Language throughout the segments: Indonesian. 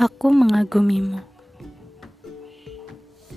Aku mengagumimu.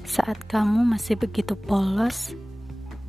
Saat kamu masih begitu polos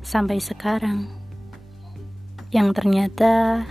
sampai sekarang. Yang ternyata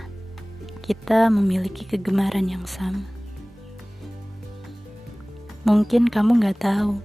kita memiliki kegemaran yang sama. Mungkin kamu gak tahu.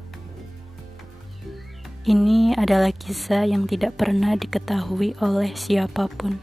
Ini adalah kisah yang tidak pernah diketahui oleh siapa pun.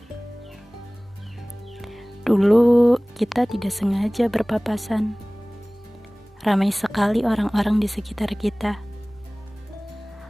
Dulu kita tidak sengaja berpapasan Ramai sekali orang-orang di sekitar kita.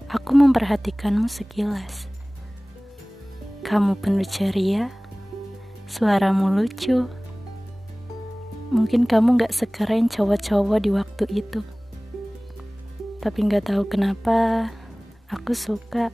Aku memperhatikanmu sekilas. Kamu penuh ceria, suaramu lucu. Mungkin kamu gak sekeren cowok-cowok di waktu itu. Tapi gak tahu kenapa, aku suka.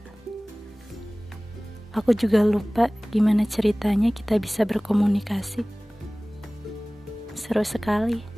Aku juga lupa gimana ceritanya kita bisa berkomunikasi. Seru sekali.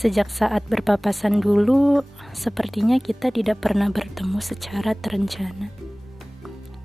Sejak saat berpapasan dulu, sepertinya kita tidak pernah bertemu secara terencana.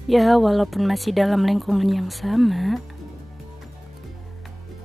Ya, walaupun masih dalam lingkungan yang sama,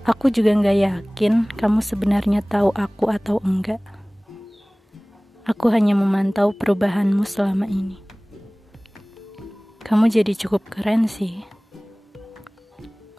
aku juga nggak yakin kamu sebenarnya tahu aku atau enggak. Aku hanya memantau perubahanmu selama ini. Kamu jadi cukup keren sih.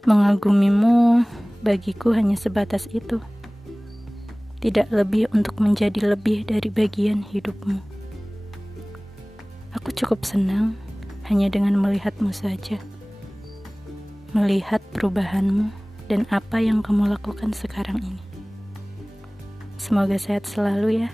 Mengagumimu bagiku hanya sebatas itu tidak lebih untuk menjadi lebih dari bagian hidupmu. Aku cukup senang hanya dengan melihatmu saja, melihat perubahanmu dan apa yang kamu lakukan sekarang ini. Semoga sehat selalu, ya.